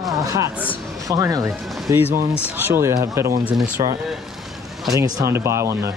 Ah, hats. Finally. These ones, surely they have better ones than this, right? I think it's time to buy one though.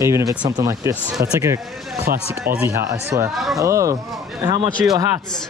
Even if it's something like this. That's like a classic Aussie hat, I swear. Hello. How much are your hats?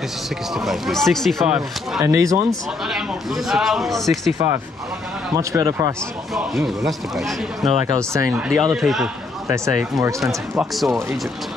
This is 65. 65. And these ones? 65. Much better price. No, that's the price. No, like I was saying, the other people, they say more expensive. Luxor, Egypt.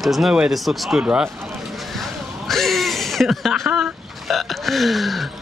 There's no way this looks good, right?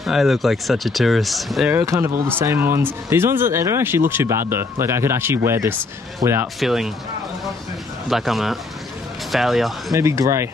I look like such a tourist. They're kind of all the same ones. These ones, they don't actually look too bad though. Like I could actually wear this without feeling like I'm a failure. Maybe grey.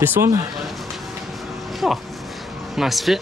This one? Oh, nice fit.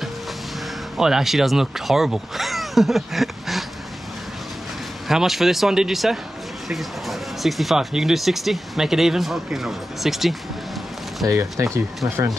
Oh, it actually doesn't look horrible. How much for this one did you say? 65. 65. You can do 60, make it even. Okay, no. 60. There you go. Thank you, my friend.